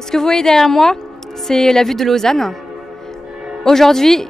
Ce que vous voyez derrière moi, c'est la vue de Lausanne. Aujourd'hui,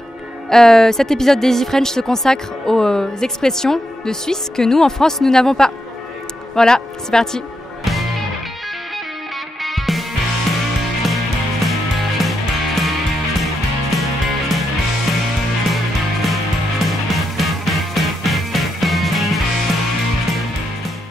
euh, cet épisode d'Easy French se consacre aux expressions de Suisse que nous, en France, nous n'avons pas. Voilà, c'est parti.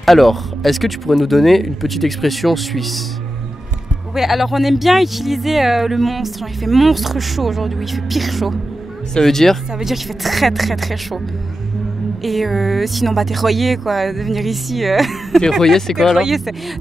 Alors, est-ce que tu pourrais nous donner une petite expression suisse? Oui, alors on aime bien utiliser euh, le monstre. Il fait monstre chaud aujourd'hui, il fait pire chaud. Ça veut dire? Ça veut dire qu'il fait très très très chaud. Et euh, sinon, bah t'es royé quoi, de venir ici. euh, T'es royé, c'est quoi alors?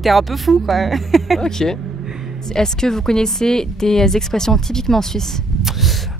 T'es un peu fou quoi. Ok. Est-ce que vous connaissez des expressions typiquement suisses?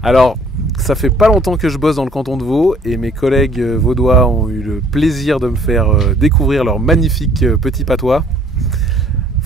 Alors, ça fait pas longtemps que je bosse dans le canton de Vaud et mes collègues vaudois ont eu le plaisir de me faire découvrir leur magnifique petit patois.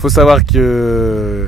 Faut savoir que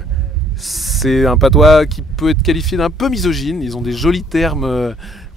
c'est un patois qui peut être qualifié d'un peu misogyne. Ils ont des jolis termes euh,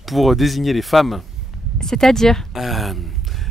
pour désigner les femmes. C'est-à-dire Euh,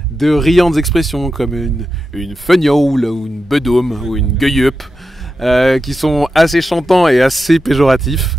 de riantes expressions comme une, une ou une bedôme ou une gueuillup euh, qui sont assez chantants et assez péjoratifs.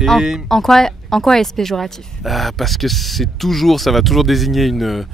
Et... En quoi, en quoi est-ce péjoratif? Ah, parce que c'est toujours, ça va toujours désigner une,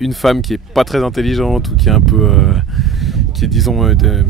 une femme qui est pas très intelligente ou qui est un peu, euh, qui est disons, euh, de-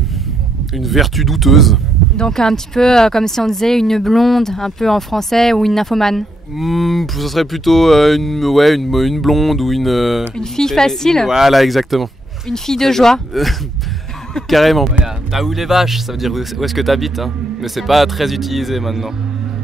une vertu douteuse. Donc un petit peu euh, comme si on disait une blonde, un peu en français, ou une nymphomane. Hmm, ce serait plutôt euh, une, ouais, une, une blonde ou une. euh, Une fille facile. Voilà, exactement. Une fille de joie. Carrément. T'as où les vaches Ça veut dire où où est-ce que t'habites, hein. mais c'est pas très utilisé maintenant.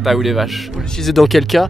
T'as où les vaches Vous l'utilisez dans quel cas?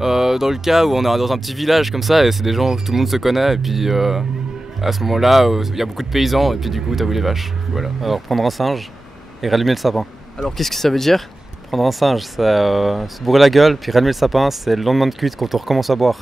Euh, Dans le cas où on est dans un petit village comme ça et c'est des gens où tout le monde se connaît et puis euh, à ce moment-là euh, il y a beaucoup de paysans et puis du coup t'as où les vaches. Voilà. Alors prendre un singe et rallumer le sapin. Alors qu'est-ce que ça veut dire? Prendre un singe, c'est euh, se bourrer la gueule, puis rallumer le sapin, c'est le lendemain de cuite quand on recommence à boire.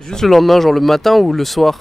Juste le lendemain, genre le matin ou le soir?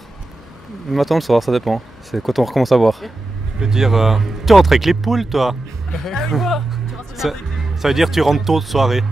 Le matin, le soir, ça dépend. C'est quand on recommence à boire. Je veux dire, euh, tu rentres avec les poules, toi? ça, ça veut dire tu rentres tôt de soirée.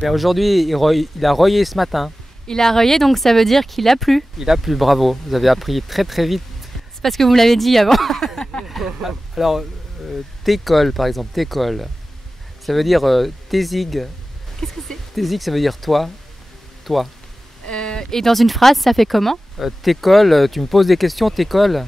Ben, Aujourd'hui, il, il a royé ce matin. Il a rayé, donc ça veut dire qu'il a plu. Il a plu, bravo. Vous avez appris très très vite. C'est parce que vous me l'avez dit avant. Alors, euh, t'école par exemple, t'école. Ça veut dire euh, t'ésig. Qu'est-ce que c'est? T'ésig, ça veut dire toi. Toi. Et dans une phrase, ça fait comment? Euh, t'école, euh, tu me poses des questions, t'école.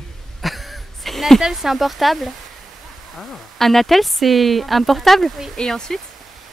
Natal, c'est un portable. Un attel, c'est un portable Oui. Et ensuite?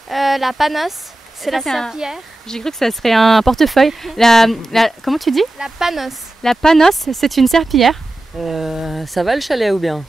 Euh, la panos, c'est la c'est un- serpillière. J'ai cru que ça serait un portefeuille. La, la- comment tu dis? La panos. La panos, c'est une serpillière. Euh, ça va le chalet ou bien?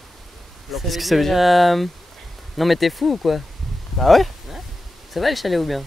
Qu'est-ce que ça veut dire Euh, Non mais t'es fou ou quoi? Ah ouais Ça va le chalet ou bien?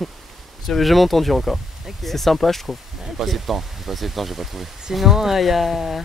J'avais jamais entendu encore. C'est sympa, je trouve. J'ai passé le temps, j'ai passé le temps, j'ai pas trouvé. Sinon, il y a...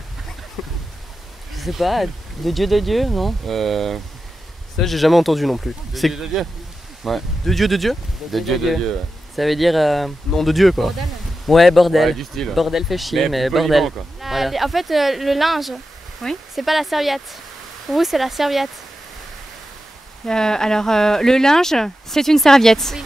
Je sais pas, de Dieu de Dieu, non? Euh, Ça, j'ai jamais entendu non plus. C'est de Dieu? De Dieu, de Dieu De Dieu, de Dieu. Ça veut dire... euh, Nom de Dieu, quoi. Ouais, bordel. Ouais, du style. Bordel fait chier, mais, bordel. quoi. La- Voilà. En fait, euh, le linge. Oui. C'est pas la serviette. Pour vous, c'est la serviette. Euh, alors, euh, le linge, c'est une serviette. Oui.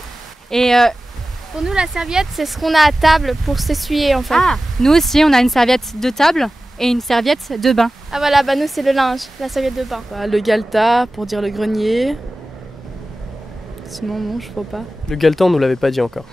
Et euh, Pour nous, la serviette, c'est ce qu'on a à table pour s'essuyer en fait. ah, nous aussi, on a une serviette de table et une serviette de bain. Ah voilà, bah nous, c'est le linge, la serviette de bain. Bah, le galta pour dire le grenier. Sinon, non, je vois pas. Le galetan, on nous l'avait pas dit encore.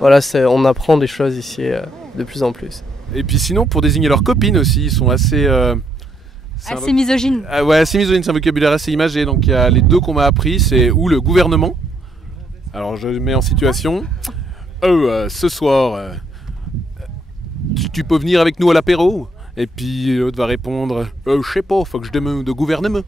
Voilà, on apprend des choses ici euh, de plus en plus. Et puis sinon, pour désigner leurs copines aussi, ils sont assez. euh, un Assez misogyne. Ah ouais, assez misogyne, c'est un vocabulaire assez imagé. Donc il y a les deux qu'on m'a appris, c'est ou le gouvernement. Alors je mets en situation. Oh, euh, ce soir, euh, tu, tu peux venir avec nous à l'apéro? Et puis l'autre va répondre, Euh, je sais pas, faut que je demande de gouvernement.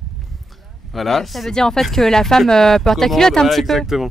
Voilà. Ça veut dire en fait que la femme euh, porte la Commande, culotte un voilà, petit peu. Exactement.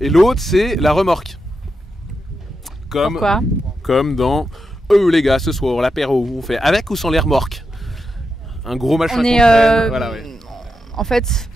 Et l'autre, c'est la remorque. Comme, Pourquoi? comme dans Eux les gars, ce soir, l'apéro, on fait avec ou sans les remorques? Un gros machin On qu'on est, euh, voilà, ouais. En fait,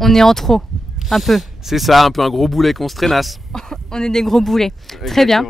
on est en trop, un peu. C'est ça, un peu un gros boulet qu'on se traînasse. On est des gros boulets. Très bien.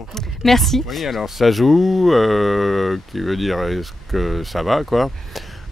Merci. Oui, alors ça joue, euh, qui veut dire est-ce que ça va, quoi?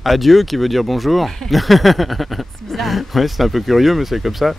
Adieu, qui veut dire bonjour. C'est bizarre. ouais, c'est un peu curieux, mais c'est comme ça.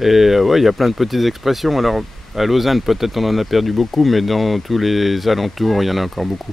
Et euh, ouais, il y a plein de petites expressions. Alors, à Lausanne, peut-être on en a perdu beaucoup, mais dans tous les alentours, il y en a encore beaucoup.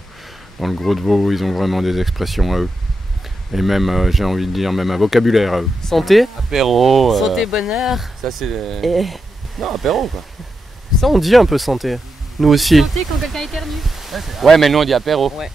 Dans le Gros de Vaud, ils ont vraiment des expressions à eux. Et même, euh, j'ai envie de dire, même un vocabulaire. euh. Santé Apéro. euh, Santé, bonheur. Ça, c'est. Et... Non, apéro quoi. Ça, on dit un peu santé. Nous aussi. Santé quand quelqu'un éternue. Ouais, mais nous on dit apéro. Ouais.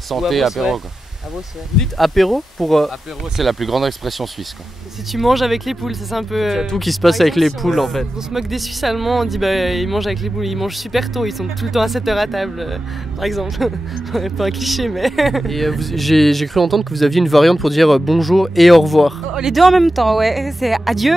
Santé, à apéro souhaits. Vos souhaits. Vous dites apéro pour. euh, Apéro, c'est la plus grande expression suisse quoi. Si tu manges avec les poules, ça c'est un peu. Il y a euh, tout qui se passe avec les poules en fait. On se moque des Suisses allemands, on dit bah ils mangent avec les poules, ils mangent super tôt, ils sont tout le temps à 7h à table, euh, par exemple. pas un cliché, mais. Et euh, vous- j'ai j'ai cru entendre que vous aviez une variante pour dire euh, bonjour et au revoir. Oh, les deux en même temps, ouais. C'est adieu.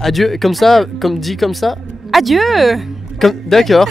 Adieu, comme ça, comme dit comme ça. Adieu. Comme, d'accord.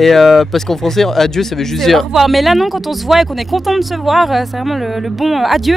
Et euh, parce qu'en français, adieu, ça veut juste C'est au dire revoir. Mais là, non, quand on se voit et qu'on est content de se voir, euh, c'est vraiment le, le bon euh, adieu.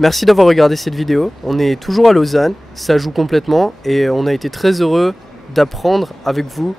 Merci d'avoir regardé cette vidéo. On est toujours à Lausanne, ça joue complètement et on a été très heureux d'apprendre avec vous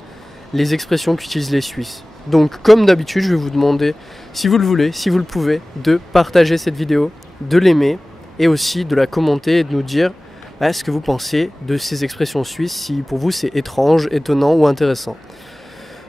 les expressions qu'utilisent les Suisses. Donc comme d'habitude, je vais vous demander, si vous le voulez, si vous le pouvez, de partager cette vidéo, de l'aimer et aussi de la commenter et de nous dire bah, ce que vous pensez de ces expressions suisses, si pour vous c'est étrange, étonnant ou intéressant.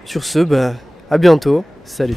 Sur ce, bah, à bientôt, salut